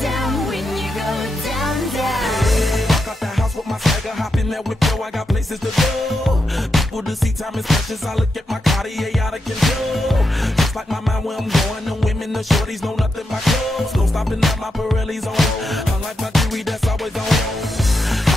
down, when you go down, down. Walk out the house with my swagger, hop in there with Joe. I got places to go. People to see, time is precious, I look at my Cartier out of control. Just like my mind where I'm going, the women, the shorties know nothing but clothes. No stopping at my Pirelli's on, unlike my jewelry that's always on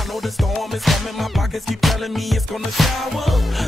I know the storm is coming. My pockets keep telling me it's gonna shower.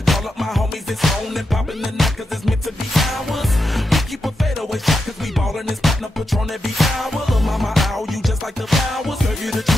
Call up my homies, it's on and popping the night, cause it's meant to be ours. We keep a fadeaway shot. We ballin' this partner Patron every hour. Look, mama, ow, you just like the flowers. Girl, you the